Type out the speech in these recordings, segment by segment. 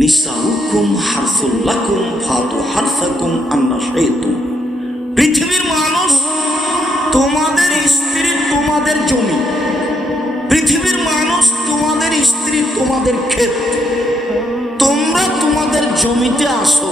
নিসাউকুম হারসুল্লাকুম ফাতু হারসাকুম আন্না শাইতুম পৃথিবীর মানুষ তোমাদের স্ত্রী তোমাদের জমি। পৃথিবীর মানুষ তোমাদের স্ত্রী তোমাদের ক্ষেত। তোমরা তোমাদের জমিতে আসো,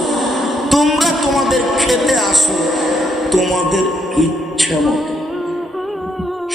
তোমরা তোমাদের খেতে আসো, তোমাদের ইচ্ছা মতো।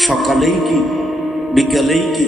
সকালেই কি, বিকালেই কি,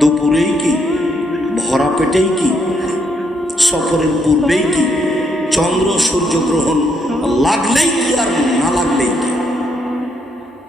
দুপুরেই কি, ভরা পেটেই কি সফরের পূর্বেই কি চন্দ্র সূর্য গ্রহণ লাগলেই কি আর না লাগলেই কি?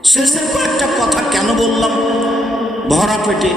শেষের কয়েকটা কথা কেন বললাম? ভরা পেটে।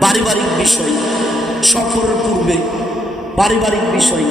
পারিবারিক বিষয়। সফরের পূর্বে পারিবারিক বিষয়।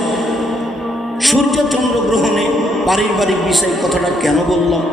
সূর্য চন্দ্র গ্রহণে পারিবারিক বিষয় কথাটা কেন বললাম?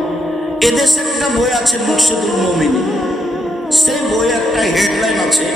এদেশে একটা বই আছে মুর্শিদুল মমিনী। সেই বই একটা হেডলাইন আছে,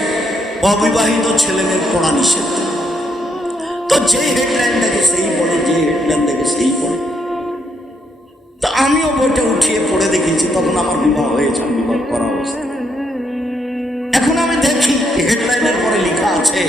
অবিবাহিত ছেলেমেয়ের পড়া নিষেধ। তো যে হেডলাইন দেখে সেই পড়ে, যে হেডলাইন দেখে সেই পড়ে। তো আমিও বইটা উঠিয়ে পড়ে দেখেছি তখন আমার বিবাহ হয়েছে বিবাহ করা অবস্থা। এখন আমি দেখি হেডলাইনের পরে লেখা আছে,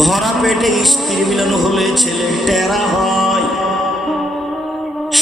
ভরা পেটে স্ত্রী মিলন হলে ছেলে টেরা হয়।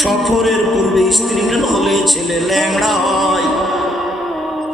সফরের পূর্বে স্ত্রী মিলন হলে ছেলে ল্যাংড়া হয়।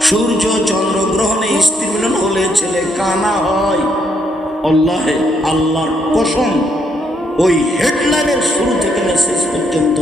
সূর্য চন্দ্র গ্রহণে স্ত্রী মিলন হলে ছেলে কানা হয়। আল্লাহে আল্লাহর কসম, ওই হেডলাইনের শুরু থেকে শেষ পর্যন্ত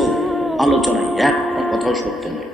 আলোচনায় একটা কথাও সত্য নয়।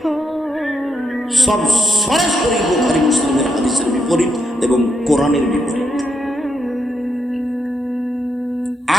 সব সরাসরি বুখারি মুসলিমের হাদিসের বিপরীত এবং কোরআনের বিপরীত।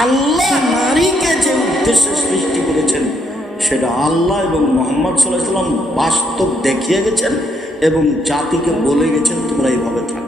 আল্লাহ নারীকে যে উদ্দেশ্যে সৃষ্টি করেছেন, সেটা আল্লাহ এবং মোহাম্মদ সাল্লাহ বাস্তব দেখিয়ে গেছেন এবং জাতিকে বলে গেছেন, তোমরা এইভাবে থাকো।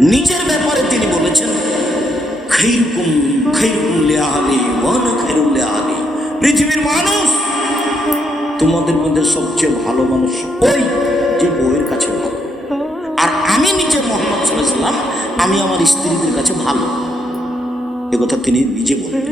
নিজের ব্যাপারে তিনি বলেছেন, খৈরকুম খৈরকুম লেহালি ওয়ান খৈরুল লেহালি পৃথিবীর মানুষ তোমাদের মধ্যে সবচেয়ে ভালো মানুষ ওই যে বউয়ের কাছে ভালো। আর আমি নিজে মোহাম্মদ সাল্লাম আমি আমার স্ত্রীদের কাছে ভালো। কথা তিনি নিজে বললেন।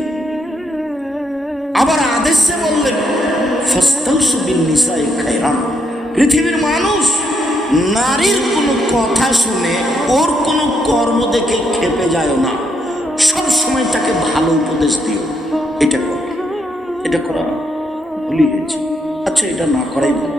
আবার আদেশে বললেন, ফাস্তাউসু বিন নিসাই খায়রান। পৃথিবীর মানুষ নারীর কোনো কথা শুনে ওর কোনো কর্ম দেখে খেপে যায় না। সব সময় তাকে ভালো উপদেশ দিও। এটা করো। এটা করা ভুলই হয়েছে। আচ্ছা এটা না করাই ভালো।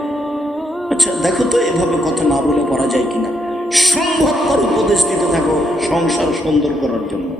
আচ্ছা দেখো তো, এভাবে কথা না বলে করা যায় কিনা। সম্ভবপর উপদেশ দিতে থাকো সংসার সুন্দর করার জন্য।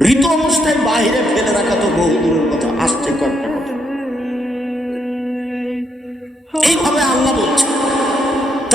ঋতু অবস্থায় বাহিরে ফেলে রাখা তো বহু দূরের কথা, আসছে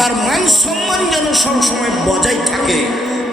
তার মান সম্মান যেন সবসময় বজায় থাকে,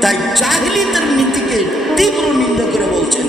তাই জাহিলিদের নীতিকে তীব্র নিন্দা করে বলছেন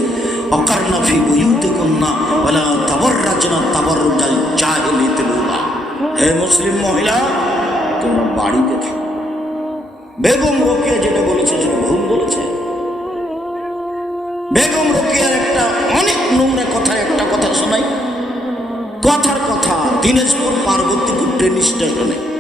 অকারনাফি বইতে কন্যা বলা তাবর রাজনা তাবর জাল জাহিলিতে হে মুসলিম মহিলা, তোমরা বাড়িতে থাকো। বেগম রোকেয়া যেটা বলেছে, সেটা ভুল বলেছে। বেগম রোকেয়ার একটা অনেক নোংরা কথা, একটা কথা শোনাই। কথার কথা দিনাজপুর পার্বতীপুর ট্রেন স্টেশনে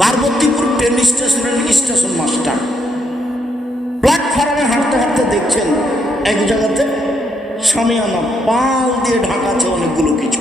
পার্বতীপুর ট্রেন স্টেশনের স্টেশন মাস্টার প্ল্যাটফর্মে হাঁটতে হাঁটতে দেখছেন, এক জায়গাতে সামিয়ানা পাল দিয়ে ঢাকা আছে অনেকগুলো কিছু।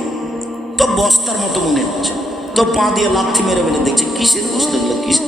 তো বস্তার মতো মনে হচ্ছে। তো পা দিয়ে লাথি মেরে মেরে দেখছে, কিসের বস্তাগুলো কিসের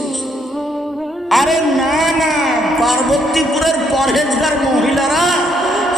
আরে না না, পার্বতীপুরের পরহেজগার মহিলারা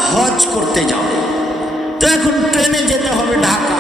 হজ করতে যাবে। তো এখন ট্রেনে যেতে হবে ঢাকা।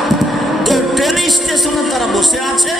ট্রেন স্টেশনে তারা বসে আছে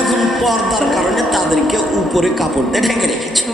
এখন পর্দার কারণে তাদেরকে উপরে কাপড় দিয়ে ঢেকে রেখেছে।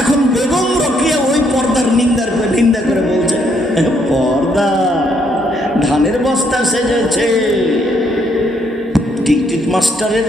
এখন বেগম রকিয়া ওই পর্দার নিন্দার করে নিন্দা করে বলছে পর্দা, ধানের বস্তা সেজেছে। টিকটিক মাস্টারের,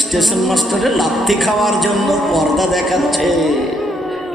স্টেশন মাস্টারের লাথি খাওয়ার জন্য পর্দা দেখাচ্ছে।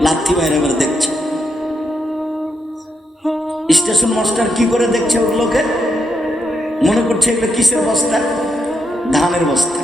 লাথি বাইরে বাইরে দেখছে। স্টেশন মাস্টার কি করে দেখছে ওগুলোকে মনে করছে এগুলো কিসের বস্তা? ধানের বস্তা।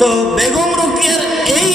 তো বেগম রকিয়ার এই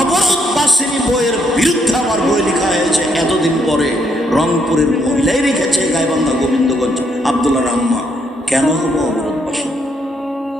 অবরোধ বাসিনী বইয়ের বিরুদ্ধে আমার বই লেখা হয়েছে এতদিন পরে। রংপুরের মহিলাই রেখেছে গাইবান্ধা গোবিন্দগঞ্জ আবদুল্লাহ রহমান কেন হব অবরোধ বাসিনী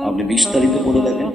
আপনি বিস্তারিত করে দেখেন।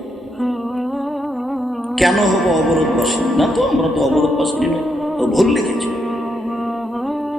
কেন হব অবরোধ বাসিনী না তো, আমরা তো অবরোধ বাসিনী নই। ও ভুল লিখেছি।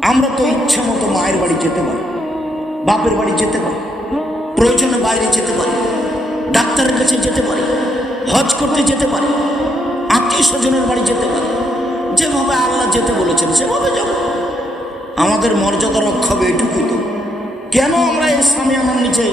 আমরা তো ইচ্ছা মতো মায়ের বাড়ি যেতে পারি। বাপের বাড়ি যেতে পারে। প্রয়োজনে বাইরে যেতে পারি। ডাক্তারের কাছে যেতে পারি। হজ করতে যেতে পারি। আত্মীয় স্বজনের বাড়ি যেতে পারি। যেতে বলেছেন, সেভাবে যাব। আমাদের মর্যাদা রক্ষা হবে এটুকুই তো। কেন আমরা এই স্বামী আমার নিচে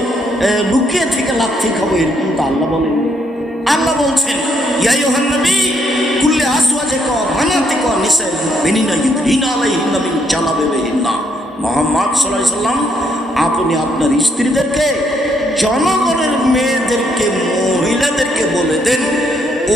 লুকিয়ে থেকে লাথি খাব এরকম তো আল্লাহ বলেন। আল্লাহ বলছেন, ইয়া নবী কুল্লে আসওয়াজেকা বানাতিকা নিসাইল মুমিনিনা ইউদরিনা আলাইহিন্না মিন জালাবিবিহিন্না। মুহাম্মদ সাল্লাল্লাহু সাল্লাম আপনি আপনার স্ত্রীদেরকে, জনগণের মেয়েদেরকে, মহিলাদেরকে বলে দেন,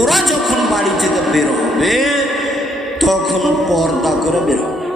ওরা যখন বাড়ি থেকে বেরোবে তখন পর্দা করে বেরোবে হবে।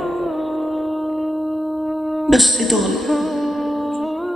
ব্যাস এই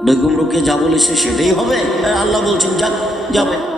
বেগম রোকে যা বলেছে সেটাই হবে। আল্লাহ বলছেন, যাক, যাবে।